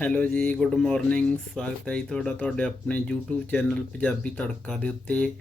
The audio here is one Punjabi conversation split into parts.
ਹੈਲੋ ਜੀ, ਗੁੱਡ ਮਾਰਨਿੰਗ। ਸਵਾਗਤ ਹੈ ਜੀ ਤੁਹਾਡਾ, ਤੁਹਾਡੇ ਆਪਣੇ YouTube ਚੈਨਲ ਪੰਜਾਬੀ ਤੜਕਾ ਦੇ ਉੱਤੇ।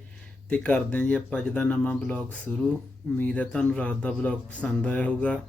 ਤੇ ਕਰਦੇ ਹਾਂ ਜੀ ਆਪਾਂ ਅੱਜ ਦਾ ਨਵਾਂ ਬਲੌਗ ਸ਼ੁਰੂ। ਉਮੀਦ ਹੈ ਤੁਹਾਨੂੰ ਰਾਤ ਦਾ ਬਲੌਗ ਪਸੰਦ ਆਇਆ ਹੋਊਗਾ।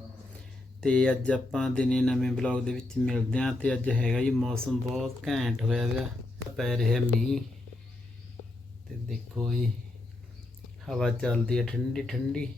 ਤੇ ਅੱਜ ਆਪਾਂ ਦਿਨੇ ਨਵੇਂ ਬਲੌਗ ਦੇ ਵਿੱਚ ਮਿਲਦੇ ਹਾਂ। ਤੇ ਅੱਜ ਹੈਗਾ ਜੀ ਮੌਸਮ ਬਹੁਤ ਘੈਂਟ ਹੋਇਆ ਹੈਗਾ ਪੈ ਰਿਹਾ ਮੀਂਹ। ਤੇ ਦੇਖੋ ਜੀ, ਹਵਾ ਚੱਲਦੀ ਹੈ ਠੰਡੀ ਠੰਡੀ।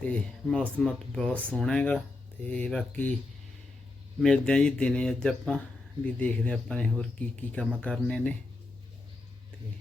ਤੇ ਮੌਸਮ ਬਹੁਤ ਸੋਹਣਾ ਹੈਗਾ। ਤੇ ਬਾਕੀ ਮਿਲਦੇ ਆ ਜੀ ਦਿਨੇ ਅੱਜ ਆਪਾਂ, ਵੀ ਦੇਖਦੇ ਹਾਂ ਆਪਾਂ ਨੇ ਹੋਰ ਕੀ ਕੀ ਕੰਮ ਕਰਨੇ ਨੇ। ਤੇ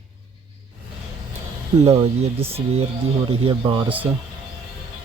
ਲਓ ਜੀ, ਅੱਜ ਸਵੇਰ ਦੀ ਹੋ ਰਹੀ ਹੈ ਬਾਰਿਸ਼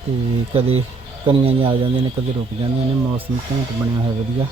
ਤੇ ਕਦੇ ਕਣੀਆਂ ਜੀ ਆ ਜਾਂਦੀਆਂ ਨੇ, ਕਦੇ ਰੁਕ ਜਾਂਦੀਆਂ ਨੇ, ਮੌਸਮ ਘੈਂਟ ਬਣਿਆ ਹੋਇਆ ਵਧੀਆ।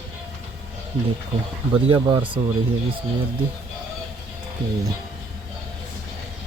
ਦੇਖੋ, ਵਧੀਆ ਬਾਰਿਸ਼ ਹੋ ਰਹੀ ਹੈ ਜੀ ਸਵੇਰ ਦੀ ਤੇ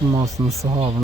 ਮੌਸਮ ਸੁਹਾਵਣਾ।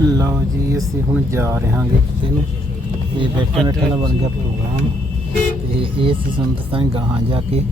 ਲਓ ਜੀ, ਅਸੀਂ ਹੁਣ ਜਾ ਰਹੇ ਹਾਂਗੇ ਕਿਤੇ ਨੂੰ। ਇਹ ਬੈਠਣ ਬੈਠਣ ਦਾ ਬਣ ਗਿਆ ਪ੍ਰੋਗਰਾਮ। ਤੇ ਇਹ ਅਸੀਂ ਤੁਹਾਨੂੰ ਦੱਸਾਂਗੇ ਗਾਹਾਂ ਜਾ ਕੇ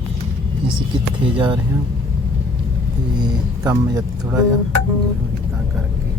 ਅਸੀਂ ਕਿੱਥੇ ਜਾ ਰਹੇ ਹਾਂ ਤੇ ਕੰਮ ਜਦ ਥੋੜਾ ਜਿਹਾ ਜ਼ਰੂਰੀ ਤਾਂ ਕਰਕੇ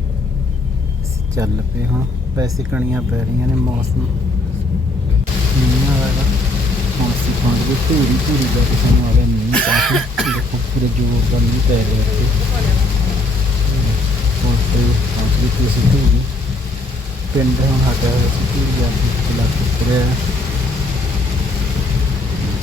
ਅਸੀਂ ਚੱਲ ਪਏ ਹਾਂ। ਵੈਸੇ ਕਣੀਆਂ ਪੈ ਰਹੀਆਂ ਨੇ ਮੌਸਮ। ਮੀਂਹ ਆਵੇਗਾ ਹੁਣ ਅਸੀਂ ਪਹੁੰਚ ਗਏ ਧੂਰੀ ਧੂਰੀ ਦਾ ਤੇ ਸਾਨੂੰ ਆ ਗਿਆ ਮੀਂਹ ਕਾਫੀ ਦੇਖੋ, ਪੂਰੇ ਜ਼ੋਰ ਦਾ ਮੀਂਹ ਪੈ ਰਿਹਾ ਇੱਥੇ। ਹੁਣ ਤੇ ਪਹੁੰਚ ਗਏ ਸੀ ਧੂਰੀ। ਪਿੰਡ ਹੁਣ ਸਾਡਾ ਅਸੀਂ ਧੂਰੀ ਕਿਲਾ ਕੁੱਤਰਿਆ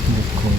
ਦੇਖੋ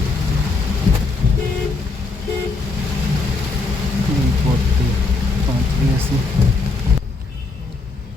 ਇਹ ਪੋਤੇ ਪਹੁੰਚ ਗਏ ਅਸੀਂ।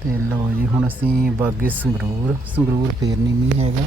ਤੇ ਲਓ ਜੀ, ਹੁਣ ਅਸੀਂ ਬਾਗੇ ਸੰਗਰੂਰ ਸੰਗਰੂਰ ਫੇਰ ਨਹੀਂ ਮੀਂਹ ਹੈਗਾ।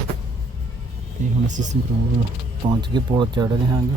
ਤੇ ਹੁਣ ਅਸੀਂ ਸੰਗਰੂਰ ਪਹੁੰਚ ਕੇ ਪੁਲ ਚੜ ਰਹੇ ਹਾਂਗੇ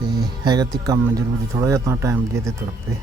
ਤੇ ਹੈਗਾ ਤੇ ਕੰਮ ਜ਼ਰੂਰੀ ਥੋੜਾ ਜਿਹਾ, ਤਾਂ ਟਾਈਮ ਦੇ ਤੇ ਤੁਰ ਪਏ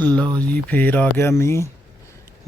ਲਓ ਜੀ, ਫੇਰ ਆ ਗਿਆ ਮੀਂਹ।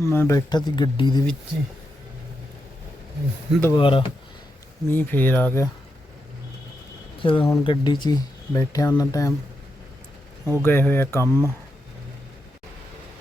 ਮੈਂ ਬੈਠਾ ਸੀ ਗੱਡੀ ਦੇ ਵਿੱਚ ਦੁਬਾਰਾ ਮੀਂਹ ਫੇਰ ਆ ਗਿਆ। ਜਦੋਂ ਹੁਣ ਗੱਡੀ 'ਚ ਹੀ ਬੈਠਿਆ ਉਹਨਾਂ ਟਾਈਮ ਉਹ ਗਏ ਹੋਏ ਆ ਕੰਮ।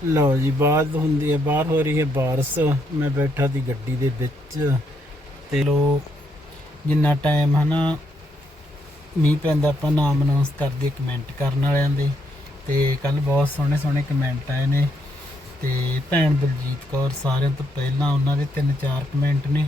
ਲਓ ਜੀ, ਬਾਅਦ ਹੁੰਦੀ ਹੈ, ਬਾਹਰ ਹੋ ਰਹੀ ਹੈ ਬਾਰਿਸ਼। ਮੈਂ ਬੈਠਾ ਸੀ ਗੱਡੀ ਦੇ ਵਿੱਚ ਤੇ ਲੋ ਜਿੰਨਾ ਟਾਈਮ ਹਨਾ, ਮੀਂਹ ਪੈਂਦਾ, ਆਪਾਂ ਨਾਮ ਅਨਾਉਂਸ ਕਰਦੇ ਕਮੈਂਟ ਕਰਨ ਵਾਲਿਆਂ ਦੇ। ਤੇ ਕੱਲ ਬਹੁਤ ਸੋਹਣੇ ਸੋਹਣੇ ਕਮੈਂਟ ਆਏ ਨੇ। ਤੇ ਭੈਣ ਬਲਜੀਤ ਕੌਰ ਸਾਰਿਆਂ ਤੋਂ ਪਹਿਲਾਂ ਉਹਨਾਂ ਦੇ ਤਿੰਨ ਚਾਰ ਕਮੈਂਟ ਨੇ।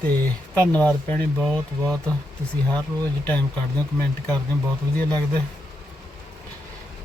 ਤੇ ਧੰਨਵਾਦ ਭੈਣੇ, ਬਹੁਤ ਬਹੁਤ। ਤੁਸੀਂ ਹਰ ਰੋਜ਼ ਟਾਈਮ ਕੱਢਦੇ ਹੋ ਕਮੈਂਟ ਕਰਦੇ ਹੋ, ਬਹੁਤ ਵਧੀਆ ਲੱਗਦਾ।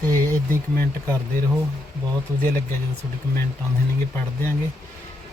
ਤੇ ਇਦਾਂ ਹੀ ਕਮੈਂਟ ਕਰਦੇ ਰਹੋ। ਬਹੁਤ ਵਧੀਆ ਲੱਗਿਆ ਜਦੋਂ ਤੁਹਾਡੇ ਕਮੈਂਟ ਆਉਂਦੇ ਨੇਗੇ, ਪੜ੍ਹਦੇ ਆਂਗੇ।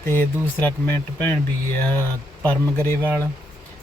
ਤੇ ਦੂਸਰਾ ਕਮੈਂਟ ਭੈਣ ਵੀ ਆ, ਪਰਮ ਗਰੇਵਾਲ।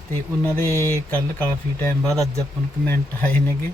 ਤੇ ਉਹਨਾਂ ਦੇ ਕੱਲ ਕਾਫੀ ਟਾਈਮ ਬਾਅਦ ਅੱਜ ਆਪਾਂ ਨੂੰ ਕਮੈਂਟ ਆਏ ਨੇਗੇ।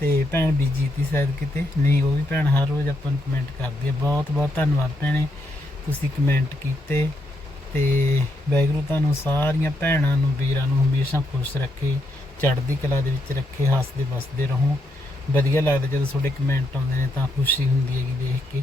ਤੇ ਭੈਣ ਬੀਜੀ ਤੀ ਸ਼ਾਇਦ ਕਿਤੇ, ਨਹੀਂ, ਉਹ ਵੀ ਭੈਣ ਹਰ ਰੋਜ਼ ਆਪਾਂ ਨੂੰ ਕਮੈਂਟ ਕਰਦੀ ਹੈ ਬਹੁਤ ਬਹੁਤ ਧੰਨਵਾਦ ਭੈਣੇ, ਤੁਸੀਂ ਕਮੈਂਟ ਕੀਤੇ ਤੇ ਵੈਗਰੂ ਤੁਹਾਨੂੰ ਸਾਰੀਆਂ ਭੈਣਾਂ ਨੂੰ, ਵੀਰਾਂ ਨੂੰ ਹਮੇਸ਼ਾ ਖੁਸ਼ ਰੱਖੇ, ਚੜ੍ਹਦੀ ਕਲਾ ਦੇ ਵਿੱਚ ਰੱਖੇ, ਹੱਸਦੇ, ਵਸਦੇ ਰਹੋ। ਵਧੀਆ ਲੱਗਦਾ ਜਦੋਂ ਤੁਹਾਡੇ ਕਮੈਂਟ ਆਉਂਦੇ ਨੇ ਤਾਂ ਖੁਸ਼ੀ ਹੁੰਦੀ ਹੈਗੀ ਦੇਖ ਕੇ।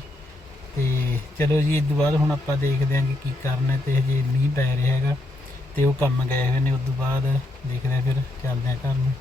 ਤੇ ਚਲੋ ਜੀ, ਇਸ ਤੋਂ ਬਾਅਦ ਹੁਣ ਆਪਾਂ ਦੇਖਦੇ ਹਾਂ ਕਿ ਕੀ ਕਰਨਾ ਤੇ ਹਜੇ ਮੀਂਹ ਪੈ ਰਿਹਾ ਹੈਗਾ ਤੇ ਉਹ ਕੰਮ ਗਏ ਹੋਏ ਨੇ, ਉਸ ਤੋਂ ਬਾਅਦ ਦੇਖਦੇ ਹਾਂ ਫਿਰ, ਚੱਲਦੇ ਹਾਂ ਘਰ ਨੂੰ।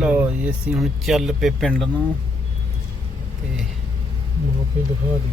ਲਓ ਜੀ ਅਸੀਂ ਹੁਣ ਚੱਲ ਪਏ ਪਿੰਡ ਨੂੰ ਤੇ ਮੌਕੇ ਦਿਖਾ ਦੀ।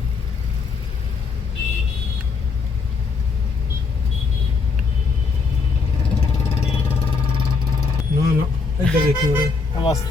ਨਾ ਨਾ ਇੱਧਰ ਦੇਖੀ। ਬਸ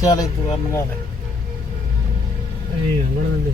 ਚੱਲ ਇਹ ਦੁਆਰ ਮੰਗਾ ਲੈ ਇਹ ਬਣ ਦਿੰਦੇ।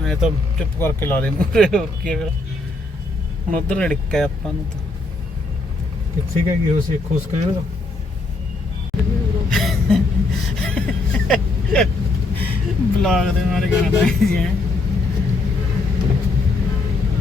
ਮੈਂ ਤਾਂ ਚੁੱਪ ਕਰਕੇ ਲਾ ਦੇ ਮੂਰੇ ਹੋਰ ਕੀ ਫਿਰ। ਹੁਣ ਉਧਰ ੜਿੱਕਾ ਆਪਾਂ ਨੂੰ ਤਾਂ। ਕਿੱਥੇ ਕਾ ਗਈ ਉਸੇ ਖੁਸ਼ ਕਹਿਣ ਦਾ ਬਲਾਗ ਦੇ ਮਾਰੇ ਗਾਣਾ ਜੀ। ਹੈ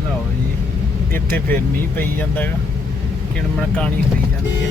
ਲਓ ਜੀ ਇੱਥੇ ਫਿਰ ਮੀਂਹ ਪਈ ਜਾਂਦਾ ਹੈਗਾ। ਕਿਣਮਣ ਕਾਣੀ ਹੋਈ ਜਾਂਦੀ ਹੈ।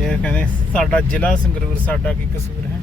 ਇਹ ਕਹਿੰਦੇ ਸਾਡਾ ਜ਼ਿਲ੍ਹਾ ਸੰਗਰੂਰ, ਸਾਡਾ ਕੀ ਕਸੂਰ ਹੈ?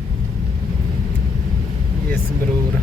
ਇਹ ਸੰਗਰੂਰ।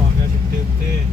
ਆ ਗਿਆ ਚਿੱਟੇ ਉੱਤੇ।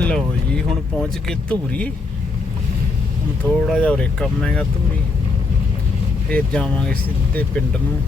ਲਓ ਜੀ, ਹੁਣ ਪਹੁੰਚ ਕੇ ਧੂਰੀ। ਹੁਣ ਥੋੜਾ ਜਿਹਾ ਉਰੇ ਕੰਮ ਹੈਗਾ ਧੂਰੀ। ਫਿਰ ਜਾਵਾਂਗੇ ਸਿੱਧੇ ਪਿੰਡ ਨੂੰ।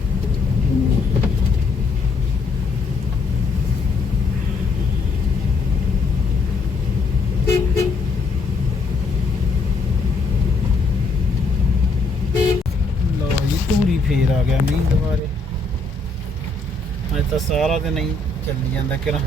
ਅੱਜ ਤਾਂ ਸਾਰਾ ਦਿਨ ਹੀ ਚੱਲੀ ਜਾਂਦਾ ਕਿਰਾ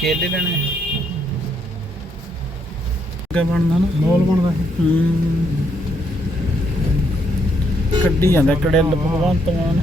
ਕੇਲੇ ਲੈਣੇ ਕਾ ਬਣਦਾ ਨਾ ਮੋਲ ਬਣਦਾ ਹੂੰ। ਕੱਢੀ ਜਾਂਦਾ ਕੜਿਲ ਭਗਵੰਤ ਮਾਨ।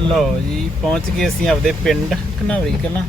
ਲਓ ਜੀ, ਪਹੁੰਚ ਗਏ ਅਸੀਂ ਆਪਦੇ ਪਿੰਡ ਘਨੌਰੀ ਕਲਾਂ,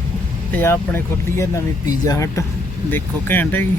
ਤੇ ਆ ਆਪਣੇ ਖੁੱਲੀ ਹੈ ਨਵੀਂ ਪੀਜ਼ਾ ਹਟ। ਦੇਖੋ ਘੈਂਟ ਹੈਗੀ।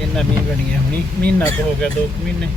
ਇਹ ਨਵੀਂ ਬਣੀ ਹੈ ਹੁਣੀ, ਮਹੀਨਾ ਕੁ ਹੋ ਗਿਆ, ਦੋ ਕੁ ਮਹੀਨੇ।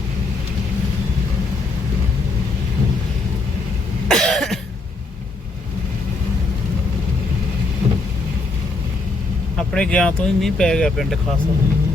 ਆਪਣੇ ਗਿਆ ਤੋਂ ਹੀ ਮੀਂਹ ਪੈ ਗਿਆ ਪਿੰਡ ਖਾਸਾ।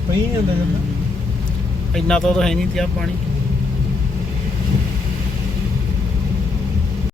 ਪਈ ਜਾਂਦਾ ਜਾਂਦਾ ਇੰਨਾ ਤਾਂ ਉਦੋਂ ਹੈ ਨਹੀਂ ਤੇ ਆ ਪਾਣੀ।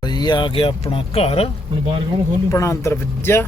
ਜੀ ਆ ਗਿਆ ਆਪਣਾ ਘਰ। ਹੁਣ ਬਾਹਰ ਕੌਣ ਖੋਲੂ? ਆਪਣਾ ਦਰਵਾਜ਼ਾ।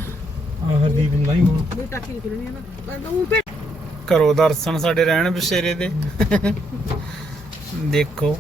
ਆ ਹਰਦੀਪ ਨੂੰ ਲਾਈ ਹੁਣ। ਕਰੋ ਦਰਸ਼ਨ ਸਾਡੇ ਰਹਿਣ ਬਸੇਰੇ ਦੇ। ਦੇਖੋ।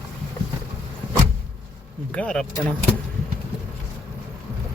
ਘਰ ਆਪਣਾ।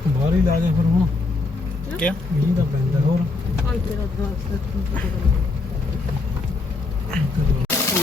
ਬਾਹਰ ਹੀ ਲਾ ਜਾ ਫਿਰ ਹੁਣ। ਕਿਆ ਮੀਂਹ ਤਾਂ ਪੈਂਦਾ ਹੋਰ?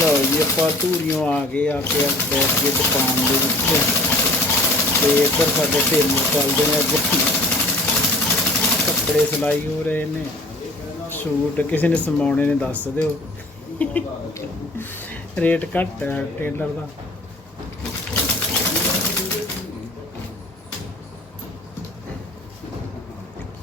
ਲਓ ਜੀ ਆਪਾਂ ਧੂਰੀਆਂ ਆ ਗਏ ਆ ਕੇ ਬੈਠ ਕੇ ਦੁਕਾਨ ਦੇ ਵਿੱਚ। ਤੇ ਇੱਧਰ ਸਾਡੇ ਚੱਲਦੇ ਨੇ ਕੱਪੜੇ ਸਿਲਾਈ ਹੋ ਰਹੇ ਨੇ। ਸੂਟ ਕਿਸੇ ਨੇ ਸਮਾਉਣੇ ਨੇ ਦੱਸ ਦਿਓ। ਰੇਟ ਘੱਟ ਹੈ ਟੇਲਰ ਦਾ।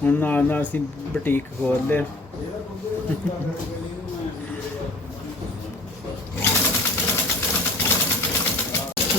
ਹੁਣ ਨਾਲ ਨਾਲ ਅਸੀਂ ਬੁਟੀਕ ਖੋਲ ਲਿਆ।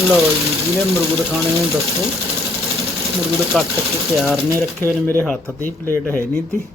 ਲਓ ਜੀ ਜਿਹਨੇ ਮੁਰਗੁਦ ਖਾਣੇ ਨੇ, ਦੱਸੋ। ਮਰੂਦ ਕੱਟ ਕੇ ਤਿਆਰ ਨੇ, ਰੱਖੇ ਹੋਏ ਨੇ ਮੇਰੇ ਹੱਥ ਦੀ ਪਲੇਟ ਹੈ ਨਹੀਂ ਤੀ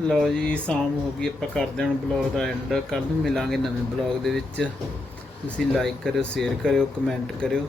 ਲਓ ਜੀ, ਸ਼ਾਮ ਹੋ ਗਈ, ਆਪਾਂ ਕਰਦੇ ਹਾਂ ਬਲੌਗ ਦਾ ਐਂਡ ਕੱਲ ਨੂੰ ਮਿਲਾਂਗੇ ਨਵੇਂ ਬਲੌਗ ਦੇ ਵਿੱਚ। ਤੁਸੀਂ ਲਾਈਕ ਕਰਿਓ ਸ਼ੇਅਰ ਕਰਿਓ ਕਮੈਂਟ ਕਰਿਓ।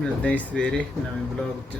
ਮਿਲਦੇ ਹਾਂ ਸਵੇਰੇ ਨਵੇਂ ਬਲੌਗ 'ਚ।